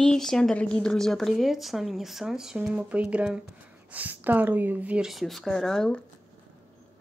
И всем, дорогие друзья, привет, с вами Nissan. Сегодня мы поиграем старую версию Skyrail.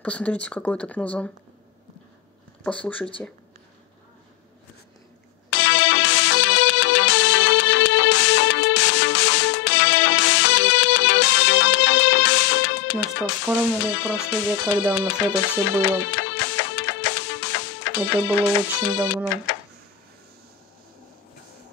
Посмотрите, какой тут музон. Послушайте. Ну что, вспомнили прошлый век, когда у нас это все было. Это было очень давно.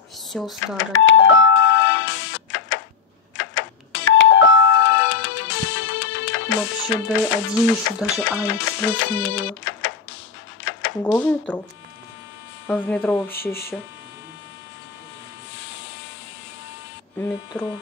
Все старое. Вообще, да, один еще даже Алекс не было. Го в метро? А в метро вообще еще? Метро.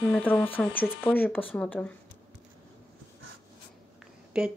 Метро мы с вами чуть позже посмотрим. 5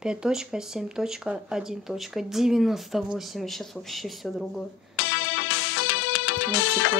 5.7.1.98. Сейчас вообще все другое. Ну, типа,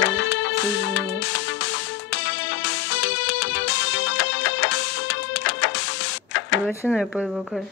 На ПВК.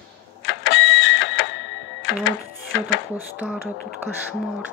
Вот все такое старое, тут кошмар.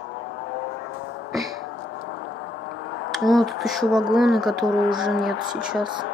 Вот тут еще вагоны, которые уже нет сейчас.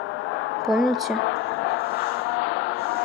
Помните?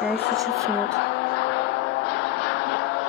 А их сейчас нет.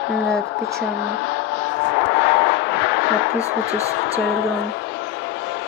Да, это печально. Подписывайтесь в Телеграм.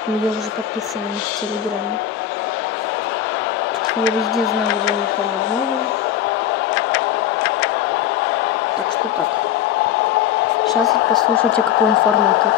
Я уже подписана в Телеграме. Я везде знаю, где никому нового. Так что так. Сейчас послушайте, какой информатор.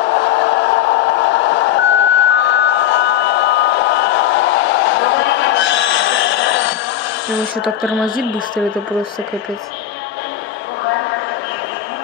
Он еще так тормозит быстро, это просто капец.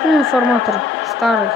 Ну, информатор старый.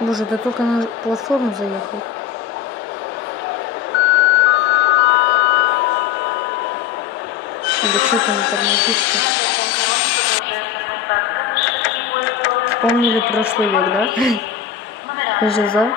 Боже, ты только на платформу заехал. Да что ты не Вспомнили прошлый век, да? Жиза.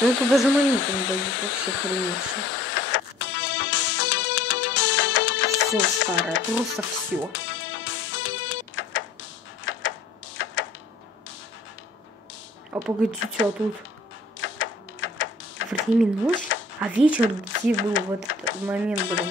Ну это даже монету не дают, вообще хренеше. Все старое, просто все. А погодите, а тут время ночь? А вечер где был в этот момент, блин?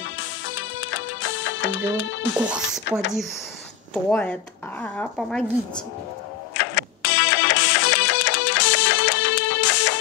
Господи, что это? А, помогите.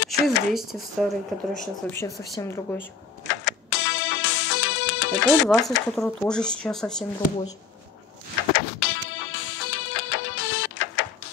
Еще 200 старый, который сейчас вообще совсем другой. Это 20, который тоже сейчас совсем другой.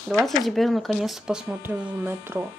Давайте теперь наконец-то посмотрим в метро.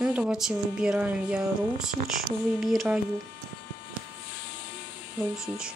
Ну, давайте выбираем. Я Русич выбираю. Русич.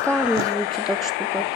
Старые звуки, так что так.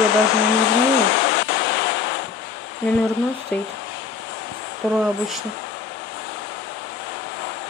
я даже не нырну. Не нырну стоит. Второй обычно.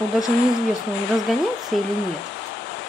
Вот даже неизвестно, он разгоняется или нет.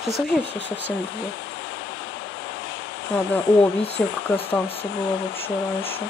Сейчас вообще все совсем другое. Ладно. О, видите, какая станция была вообще раньше.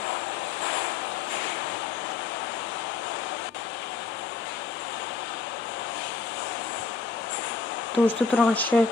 То есть тут раньше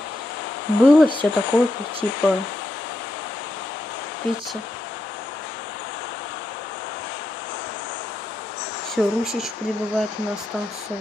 было все такое, типа Видите? Все, Русич прибывает на станцию.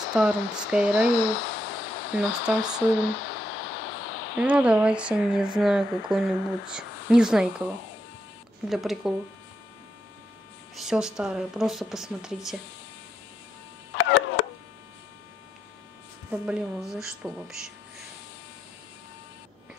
Старом Скайрейл. На станцию. Ну, давайте, не знаю, какой-нибудь... Не знаю кого. Для прикола. Все старое, просто посмотрите. Да блин, за что вообще?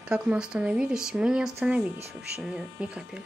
Как мы остановились? Мы не остановились вообще, ни, ни капель.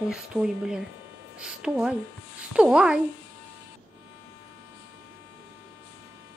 Ой, стой, блин. Стой. Стой.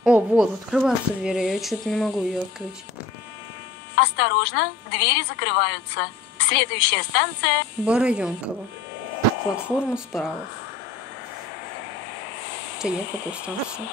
О, вот, открывается дверь. Я что-то не могу ее открыть. Осторожно, двери закрываются. Следующая станция Барайонково. Платформа справа. Хотя нет такой станции.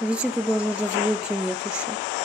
Видите, тут даже развилки нет еще.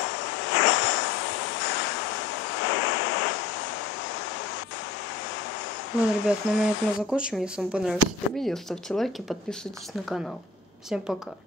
Ладно, ребят, мы на этом закончим. Если вам понравилось это видео, ставьте лайки, подписывайтесь на канал. Всем пока.